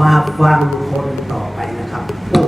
มาฟังคนต่อไปนะครับผู้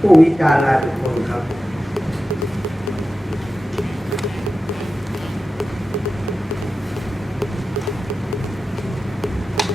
ผู้วิจารณ์รายบุคคลครับ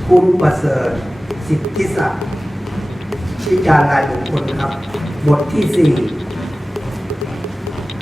คุณประเสริฐสิทธิศักดิ์วิจารณ์รายบุคคลครับ บทที่สี่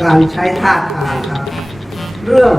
การใช้ท่าทางครับ เรื่อง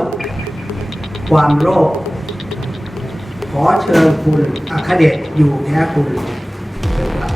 ความโลภ ขอเชิญคุณอัคเดชอยู่แท้คุณเชิญครับ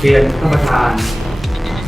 เรียนท่านประธาน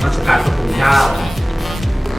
รัชการพระคุณเจ้า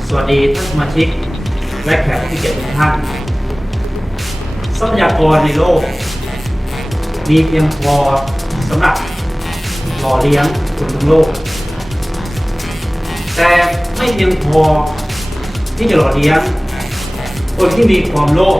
สวัสดีท่านสมาชิก และแขกผู้เกียรติทุกท่าน ทรัพยากรในโลก มีเพียงพอสำหรับหล่อเลี้ยงคนทั้งโลก แต่ไม่เพียงพอที่จะหล่อเลี้ยงคนที่มีความโลภ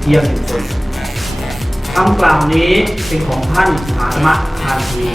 เพียงหนึ่งคนคำกล่าวนี้เป็นของท่านมหาธรรมคานธี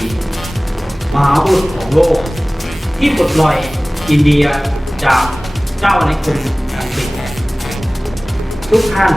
มหาบุรุษของโลก ที่ปลดปล่อยอินเดียจากเจ้าในกรุงอังกฤษทุกท่าน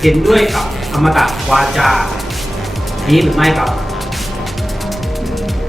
เห็นด้วยกับอมตะวาจา นี้หรือไม่ครับ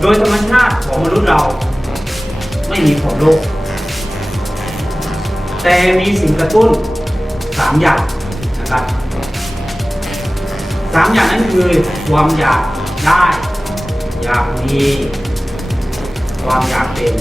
โดยธรรมชาติของมนุษย์เราไม่มีความโลภแต่มีสิ่งกระตุ้นสามอย่างนะครับสามอย่างนั้นคือความอยากได้ อยากมี ความอยากเป็น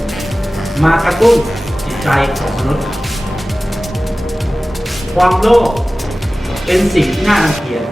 มากระตุ้นจิตใจของมนุษย์ ความโลภ เป็นสิ่งที่น่ารังเกียจ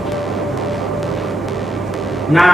น่า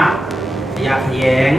ขยะแขยง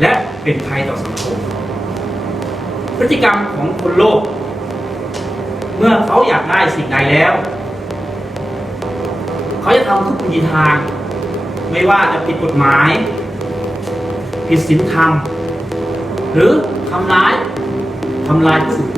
และเป็นภัยต่อสังคม พฤติกรรมของคนโลภเมื่อเขาอยากได้สิ่งใดแล้ว เขาจะทำทุกวิธีทาง ไม่ว่าจะผิดกฎหมาย ผิดศีลธรรม หรือทำร้ายทำลายผู้อื่น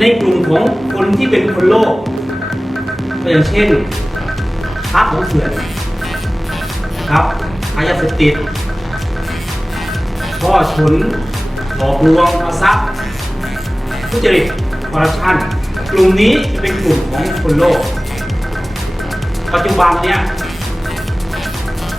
ในกลุ่มของคนที่เป็นคนโล อย่างเช่นค้าของเถื่อนครับค้ายาเสพติดพ่อชนหลอกลวงเอาทรัพย์ทุจริตคอร์รัปชันกลุ่มนี้จะเป็นกลุ่มของคนโลภปัจจุบันเนี่ย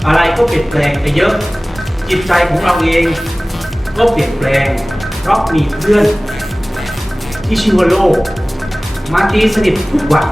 อะไรก็เปลี่ยนแปลงไปเยอะ จิตใจของเราเองก็เปลี่ยนแปลง เพราะมีเพื่อนที่ชื่อว่าโลก มาตีสนิททุกวัน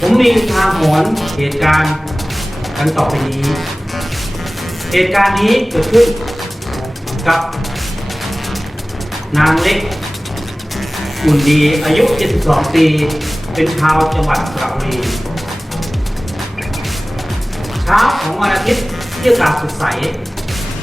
ผมมีทางหอนเหตุการณ์กันต่อไปนี้ เหตุการณ์นี้เกิดขึ้นกับ นางเล็กอุ่นดีอายุ 72 ปี เป็นชาวจังหวัดสระบุรี เช้าของวันอาทิตย์ที่อากาศสดใส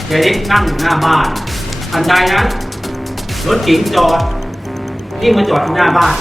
ยายเล็กนั่งอยู่หน้าบ้านทันใดนั้นรถเก๋งจอดที่มาจอดที่หน้าบ้าน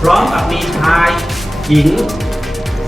พร้อมกับมีชาย หญิง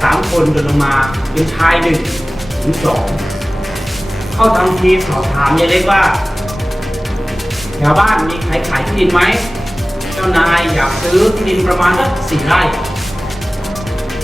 สามคนเดินลงมาเป็นชายหนึ่งถึงสองเข้าทำทีสอบถามยายเล็กว่าแถวบ้านมีใครขายที่ดินไหม เจ้านายอยากซื้อที่ดินประมาณสักสี่ไร่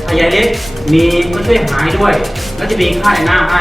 ถ้ายายเล็กมีมาช่วยหายด้วย แล้วจะมีค่าในหน้าให้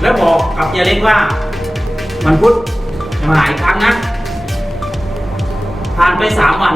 แล้วบอกกับยายเล็กว่าวันพุธจะมาหาอีกครั้งนะผ่านไปสามวัน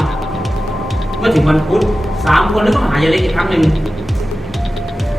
มื่อถึงวันพุธสามคนแล้วก็มาหายายเล็กอีกครั้งหนึ่ง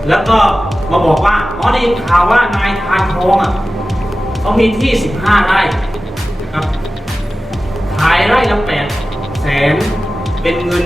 แล้วก็มาบอกว่าอ๋อได้ยินข่าวว่านายทานทองอะเขามีที่สิบห้าไร่นะครับขายไร่ละแปดแสนเป็นเงิน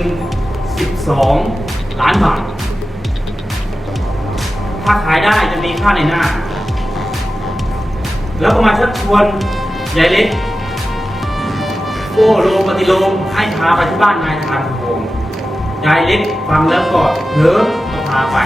12ล้านบาท ถ้าขายได้จะมีค่าในหน้า แล้วก็มาชักชวนยายเล็ก โอ้โลมปฏิโลมให้พาไปที่บ้านนายทานทองยายเล็กฟังแล้วก็เลิมก็พาไป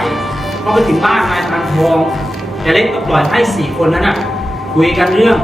พอไปถึงบ้านนายทานทองยายเล็กก็ปล่อยให้สี่คนนั้นน่ะคุยกันเรื่อง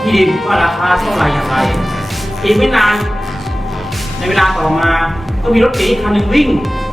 ที่ดินว่าราคาเท่าไหร่อย่างไรอีกไม่นาน ในเวลาต่อมาก็มีรถเก๋งคันหนึ่งวิ่ง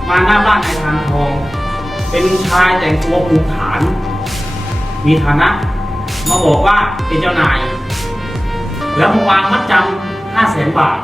มาหน้าบ้านนายทานทอง เป็นชายแต่งตัวผูกฐาน มีฐานะ มาบอกว่าเป็นเจ้านาย แล้วมาวางมัดจำ ห้าแสนบาท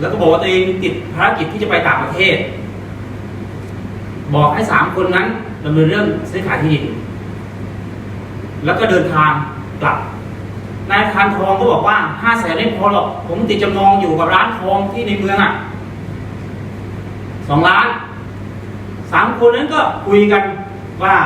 แล้วก็บอกว่าตัวเองติดภารกิจที่จะไปต่างประเทศ บอกให้สามคนนั้นดำเนินเรื่องซื้อขายที่ดิน แล้วก็เดินทางกลับ นายพานทองก็บอกว่าห้าแสนไม่พอหรอก ผมติดจำนองอยู่กับร้านทองที่ในเมืองอะสองล้านสามคนนั้นก็คุยกันว่า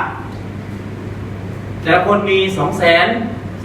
แต่ละคนมีสองแสน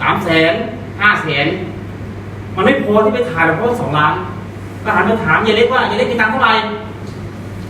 สามแสนห้าแสน พอที่ไปถ่ายหรอกเพราะสองล้านก็หันมาถามยายเล็กว่ายายเล็กมีตังค์เท่าไหร่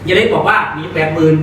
ยายเล็กบอกว่ามีแปดหมื่น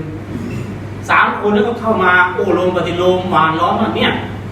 สามคนแล้วก็เข้ามาโอ้ลมปฏิโลมหวานล้อมแบบเนี้ย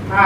ถ้า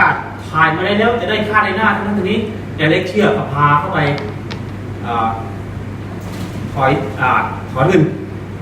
ถ่ายมาได้แล้วจะได้ค่าในหน้าเท่านั้นเท่านี้ยายเล็กเชื่อกพาเข้าไปอถอยอ่าถอนเงิน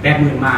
แปดหมื่นมา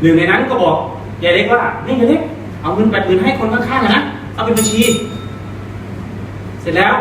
หนึ่งในนั้นก็บอกยายเล็กว่านี่ยายเล็กเอาเงินแปดหมื่นให้คนข้างๆนะเอาเป็นบัญชี เสร็จแล้ว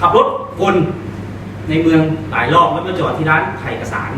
ขับรถวนในเมืองหลายรอบแล้วมาจอดที่ร้านถ่ายเอกสาร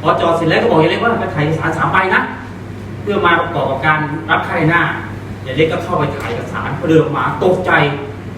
พอจอดเสร็จแล้วก็บอกยายเล็กว่าจะถ่ายเอกสารสามใบนะ เพื่อมาประกอบกับการรับค่าหน้ายายเล็กก็เข้าไปถ่ายเอกสารพอเดินอมาตกใจ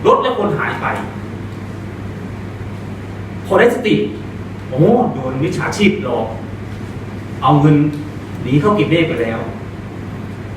รถและคนหายไป พอได้สติโอ้โดนมิจฉาชีพหลอกเอาเงินหนีเข้าเก็บเลขไปแล้ว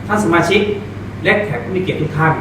ท่านสมาชิกและแขกผู้มีเกียรติทุกท่าน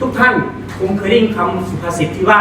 ทุกท่านคงเคยได้ยินคำสุภาษิตที่ว่า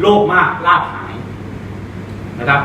โลภมากลาภหายนะครับ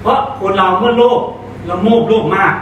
เพราะคนเราเมื่อโลภเราโมภโลภมาก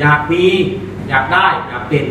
อยากมี อยากได้ อยากเป็น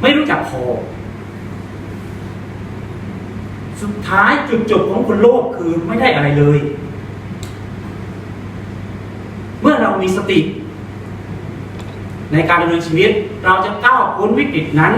ไม่รู้จักพอ สุดท้ายจุดจบของคนโลภคือไม่ได้อะไรเลย เมื่อเรามีสติ ในการดำเนินชีวิต เราจะก้าวพ้นวิกฤตนั้น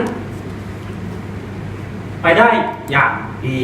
ไปได้อย่างดี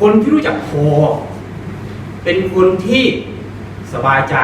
คนที่รู้จักพอ เป็นคนที่สบายใจ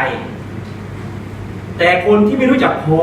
แต่คนที่ไม่รู้จักพอ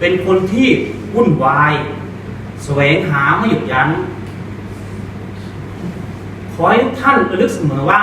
เป็นคนที่วุ่นวาย แสวงหาไม่หยุดยัง้งขอให้ท่านระลึกเสมอว่า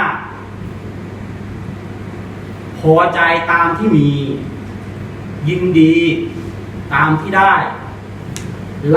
พอใจตามที่มี ยินดีตามที่ได้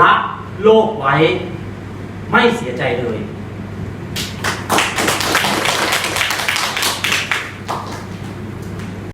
ละ โลกไว้ ไม่เสียใจเลย